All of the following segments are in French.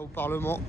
au Parlement.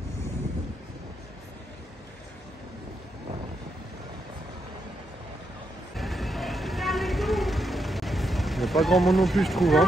Il n'y a pas grand monde non plus, je trouve. Hein.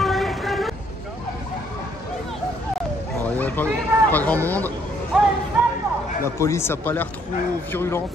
Il n'y a pas, grand monde. La police n'a pas l'air trop virulente.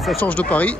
Ça change de Paris.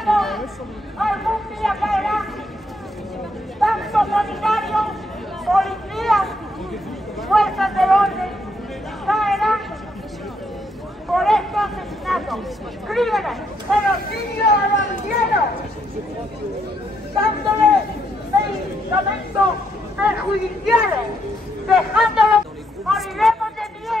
Perjudiciales, dejándolos de pie.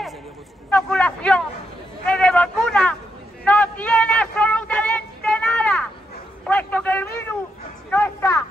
Inoculación que de vacuna no tiene absolutamente nada, puesto que el virus no está.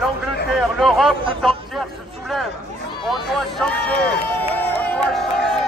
l'Angleterre, l'Europe tout entière se soulève. On doit changer. On doit changer.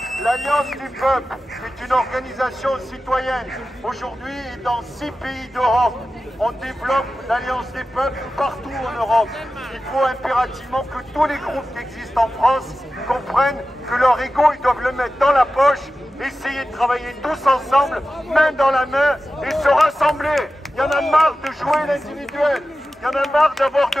L'Alliance du peuple une organisation citoyenne. Aujourd'hui, dans six pays d'Europe, on développe l'Alliance des peuples partout en Europe. Il faut impérativement que tous les groupes qui existent en France comprennent que leur ego, ils doivent le mettre dans la poche, essayer de travailler tous ensemble, main dans la main, et se rassembler. Il y en a marre de jouer l'individuel. Il y en a marre d'avoir de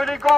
l'ego.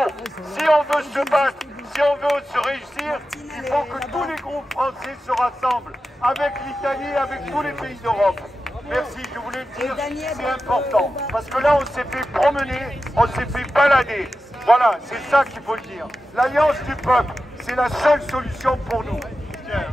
Si on veut se battre, si on veut se réussir, il faut que tous les groupes français se rassemblent avec l'Italie, avec tous les pays d'Europe. Merci, je voulais le dire, c'est important. Parce que là, on s'est fait promener, on s'est fait balader. Voilà, c'est ça qu'il faut dire. L'alliance du peuple, c'est la seule solution pour nous.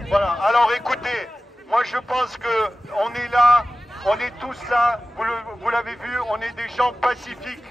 Voilà. Alors écoutez, moi je pense que on est là, on est tous là, vous l'avez vu, on est des gens pacifiques.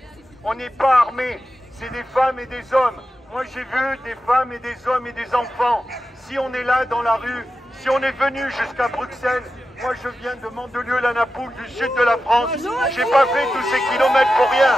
On n'est pas armés, c'est des femmes et des hommes. Moi j'ai vu des femmes et des hommes et des enfants. Si on est là dans la rue, si on est venu jusqu'à Bruxelles, moi je viens de Mandelieu-la-Napoule, du sud de la France, j'ai pas fait tous ces kilomètres pour rien.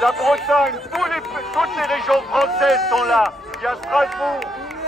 La Bretagne, tous les- toutes les régions françaises sont là. Il y a Strasbourg,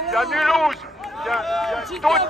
il y a Mulhouse, il y a, il y a toutes,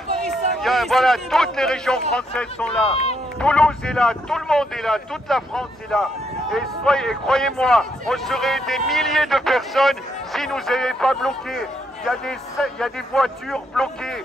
il y a- voilà, toutes les régions françaises sont là. Toulouse est là, tout le monde est là, toute la France est là. Et soyez, croyez-moi, on serait des milliers de personnes si nous n'avions pas bloqué. Il y, a des, il y a des voitures bloquées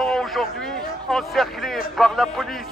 aujourd'hui encerclées par la police.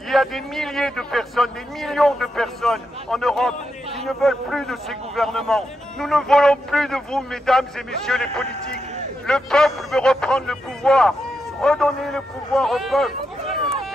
Il y a des milliers de personnes, des millions de personnes en Europe qui ne veulent plus de ces gouvernements. Nous ne voulons plus de vous, mesdames et messieurs les politiques. Le peuple veut reprendre le pouvoir. Redonner le pouvoir au peuple.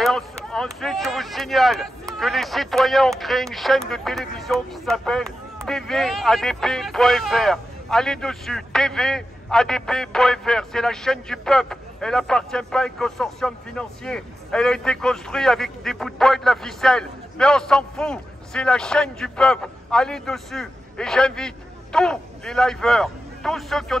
Et en- ensuite, je vous signale que les citoyens ont créé une chaîne de télévision qui s'appelle tvadp.fr. Allez dessus, tvadp.fr. C'est la chaîne du peuple. Elle n'appartient pas à un consortium financier. Elle a été construite avec des bouts de bois et de la ficelle. Mais on s'en fout. C'est la chaîne du peuple. Allez dessus. Et j'invite tous les liveurs, tous ceux qui ont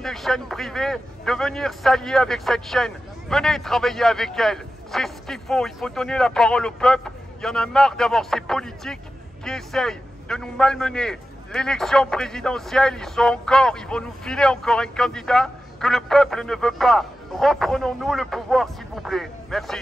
des chaînes privées, de venir s'allier avec cette chaîne. Venez travailler avec elle. C'est ce qu'il faut. Il faut donner la parole au peuple. Il y en a marre d'avoir ces politiques qui essayent de nous malmener. L'élection présidentielle, ils sont encore, ils vont nous filer encore un candidat que le peuple ne veut pas. Reprenons-nous le pouvoir, s'il vous plaît. Merci.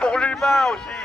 Pour l'humain aussi,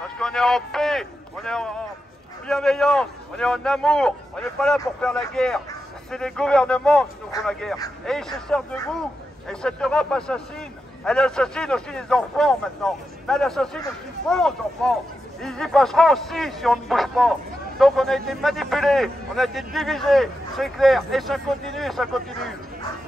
parce qu'on est en paix, on est en bienveillance, on est en amour, on n'est pas là pour faire la guerre. C'est les gouvernements qui nous font la guerre. Et ils se servent de vous. Et cette Europe assassine. Elle assassine aussi les enfants maintenant. Mais elle assassine aussi vos enfants. Ils y passeront aussi si on ne bouge pas. Donc on a été manipulés, on a été divisés, c'est clair, et ça continue, et ça continue.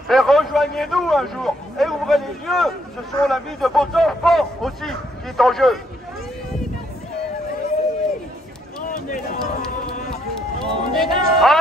Mais rejoignez-nous un jour et ouvrez les yeux, ce sont la vie de vos enfants aussi qui est en jeu. En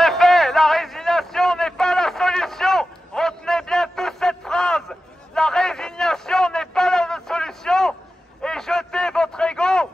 effet, la résignation n'est pas la solution. Retenez bien toute cette phrase. La résignation n'est pas la solution. Et jetez votre ego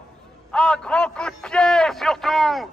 à grands coups de pied surtout.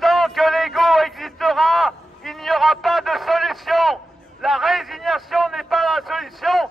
Tant que l'ego existera, il n'y aura pas de solution. La résignation n'est pas la solution.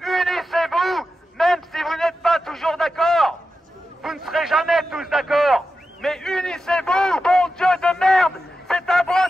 Unissez-vous, même si vous n'êtes pas toujours d'accord. Vous ne serez jamais tous d'accord. Mais unissez-vous, bon Dieu de merde, c'est un bras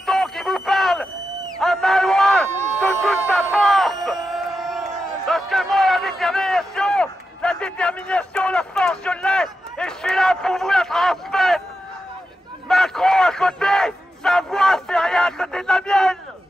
c'était de la mienne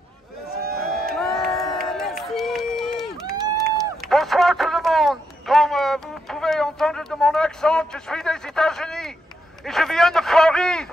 Bonsoir tout le monde. Comme euh, vous pouvez entendre de mon accent, je suis des États-Unis et je viens de Floride.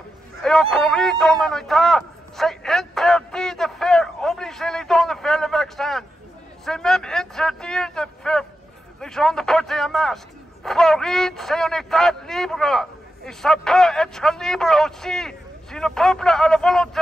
Et en Floride, dans mon État, c'est interdit de faire, obliger les gens de faire le vaccin. C'est même interdit de faire les gens de porter un masque. Floride, c'est un État libre. Et ça peut être libre aussi si le peuple a la volonté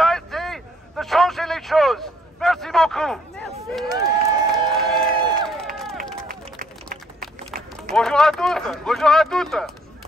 de changer les choses. Merci beaucoup. Bonjour à tous, bonjour à toutes.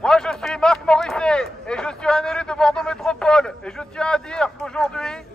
Moi je suis Marc Morisset et je suis un élu de Bordeaux Métropole. Et je tiens à dire qu'aujourd'hui,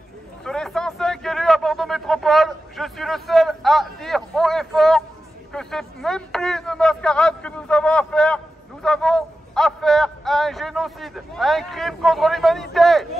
sur les 105 élus à Bordeaux Métropole, je suis le seul à dire haut et fort que c'est même plus une mascarade que nous avons à faire. Nous avons affaire à un génocide, à un crime contre l'humanité.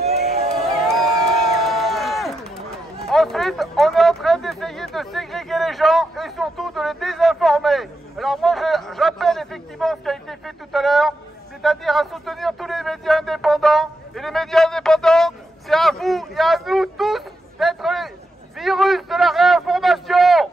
Ensuite, on est en train d'essayer de ségréguer les gens et surtout de les désinformer. Alors moi, j'appelle effectivement ce qui a été fait tout à l'heure, c'est-à-dire à soutenir tous les médias indépendants. Et les médias indépendants, c'est à vous et à nous tous d'être les virus de la réinformation.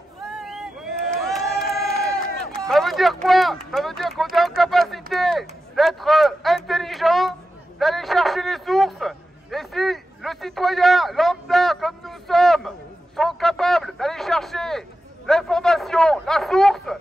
Ça veut dire quoi? Ça veut dire qu'on est en capacité d'être intelligent, d'aller chercher les sources. Et si le citoyen lambda comme nous sommes sont capables d'aller chercher l'information, la source,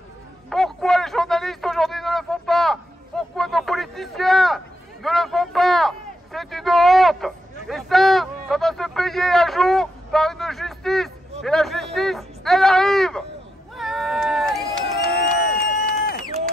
pourquoi les journalistes aujourd'hui ne le font pas? Pourquoi nos politiciens ne le font pas? C'est une honte Et ça, ça va se payer un jour par une justice. Et la justice, elle arrive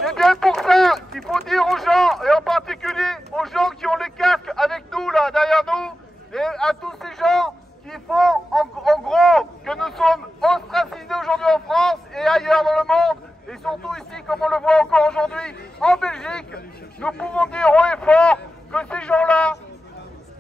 C'est bien pour ça qu'il faut dire aux gens, et en particulier aux gens qui ont les casques avec nous, là, derrière nous, et à tous ces gens qui font, en, gros, que nous sommes ostracisés aujourd'hui en France et ailleurs dans le monde, et surtout ici, comme on le voit encore aujourd'hui, en Belgique, nous pouvons dire haut et fort que ces gens-là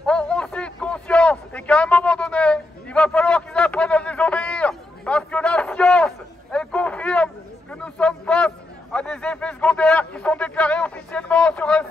ont aussi conscience et qu'à un moment donné, il va falloir qu'ils apprennent à désobéir, parce que la science, elle confirme que nous sommes face à des effets secondaires qui sont déclarés officiellement sur un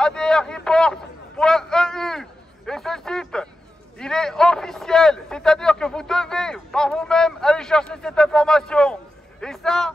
site adrreport.eu. Et ce site, il est officiel, c'est-à-dire que vous devez par vous-même aller chercher cette information. Et ça,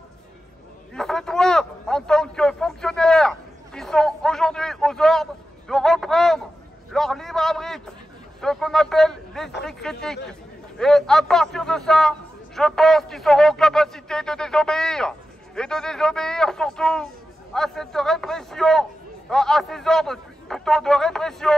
ils se doivent, en tant que fonctionnaires qui sont aujourd'hui aux ordres, de reprendre leur libre arbitre, ce qu'on appelle l'esprit critique. Et à partir de ça, je pense qu'ils seront en capacité de désobéir et de désobéir surtout à cette répression, à ces ordres plutôt de répression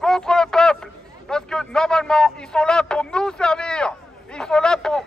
contre le peuple. Parce que normalement, ils sont là pour nous servir. Ils sont là pour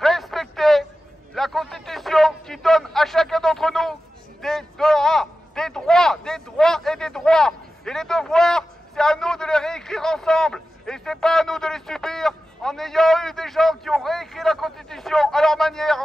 respecter la Constitution qui donne à chacun d'entre nous des droits, des droits, des droits et des droits. Et les devoirs, c'est à nous de les réécrire ensemble. Et c'est pas à nous de les subir en ayant eu des gens qui ont réécrit la Constitution à leur manière,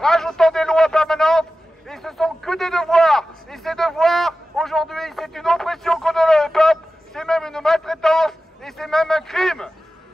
rajoutant des lois permanentes, et ce sont que des devoirs. Et ces devoirs, aujourd'hui, c'est une oppression contre le peuple, c'est même une maltraitance, et c'est même un crime.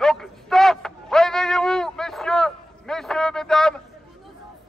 Donc, stop Réveillez-vous, messieurs, messieurs, mesdames.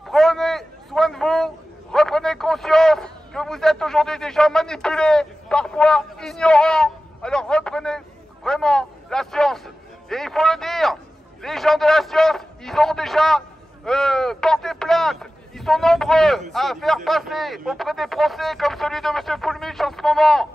Prenez soin de vous, reprenez conscience que vous êtes aujourd'hui des gens manipulés, parfois ignorants. Alors reprenez vraiment Et il faut le dire, les gens de la science, ils ont déjà euh, porté plainte. Ils sont nombreux à faire passer auprès des procès comme celui de M. Fulmich en ce moment.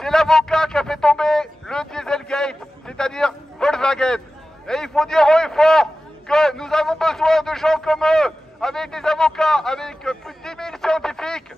C'est l'avocat qui a fait tomber le Dieselgate, c'est-à-dire Volkswagen. Et il faut dire haut et fort que nous avons besoin de gens comme eux, avec des avocats, avec plus de 10 000 scientifiques,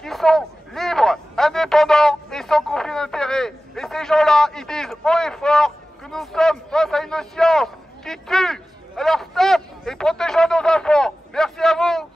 qui sont libres, indépendants et sans conflit d'intérêt. Et ces gens-là, ils disent haut et fort que nous sommes face à une science qui tue. Alors stop et protégeons nos enfants. Merci à vous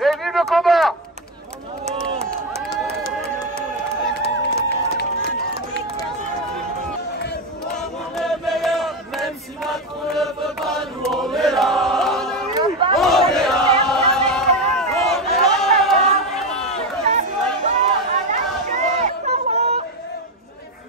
et vive le combat même si Macron ne veut pas, nous on est là. On est là.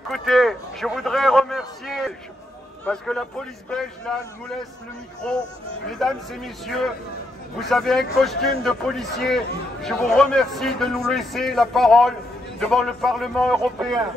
Écoutez, je voudrais remercier, parce que la police belge, là, nous laisse le micro. Mesdames et messieurs, vous avez un costume de policier. Je vous remercie de nous laisser la parole devant le Parlement européen.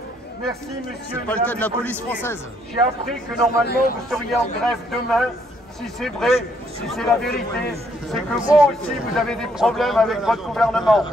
Merci, monsieur. C'est pas le cas de la police française. J'ai appris que normalement vous seriez en grève demain. Si c'est vrai, si c'est la vérité, c'est que vous aussi vous avez des problèmes avec votre gouvernement.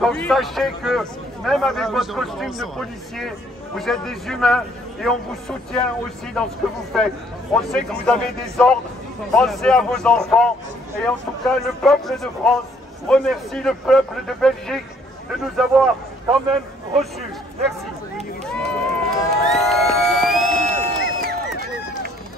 Donc sachez que même avec votre costume de policier, vous êtes des humains et on vous soutient aussi dans ce que vous faites. On sait que vous avez des ordres, pensez à vos enfants et en tout cas le peuple de France remercie le peuple de Belgique de nous avoir quand même reçus. Merci.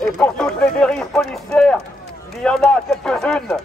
Et pour toutes les dérives policières, il y en a quelques-unes,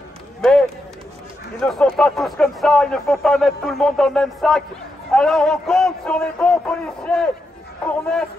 mais ils ne sont pas tous comme ça, il ne faut pas mettre tout le monde dans le même sac. Alors on compte sur les bons policiers pour mettre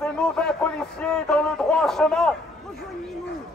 ces mauvais policiers dans le droit chemin.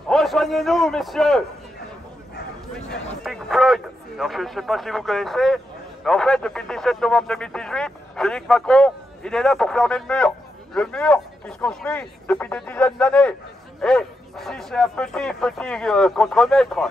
Rejoignez-nous, messieurs. Pink Floyd, alors je ne sais pas si vous connaissez, mais en fait depuis le 17 novembre 2018, je dis que Macron, il est là pour fermer le mur. Le mur qui se construit depuis des dizaines d'années. Et si c'est un petit, petit euh, contremaître,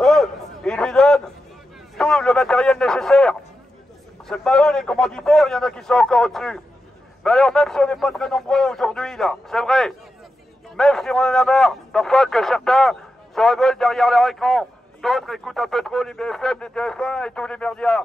eux, ils lui donnent tout le matériel nécessaire. C'est pas eux les commanditaires, il y en a qui sont encore au-dessus. Mais alors même si on n'est pas très nombreux aujourd'hui là, c'est vrai, même si on en a marre, parfois que certains se révoltent derrière leur écran, d'autres écoutent un peu trop les BFM, les TF1 et tous les médias.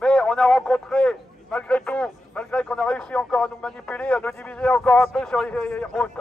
Mais on a rencontré, malgré tout, malgré qu'on a réussi encore à nous manipuler, à nous diviser encore un peu sur les routes,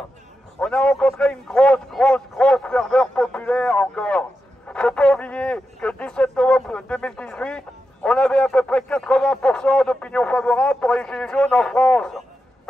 on a rencontré une grosse, grosse, grosse ferveur populaire encore. Faut pas oublier que le 17 novembre 2018, on avait à peu près 80% d'opinion favorable pour les Gilets jaunes en France.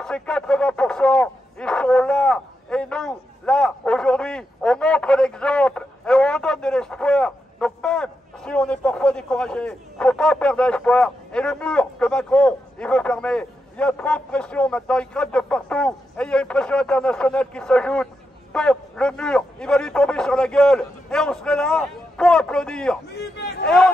Ces 80%, ils sont là. Et nous, là, aujourd'hui, on montre l'exemple et on donne de l'espoir. Donc même si on est parfois découragé, il ne faut pas perdre l'espoir. Et le mur que Macron, il veut fermer, il y a trop de pression maintenant, il craque de partout. Et il y a une pression internationale qui s'ajoute. Donc le mur, il va lui tomber sur la gueule. Et on serait là pour applaudir. Et on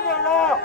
est là.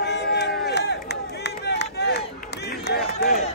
Concernant les loupés,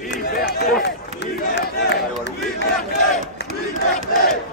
Liberté, liberté, liberté, liberté,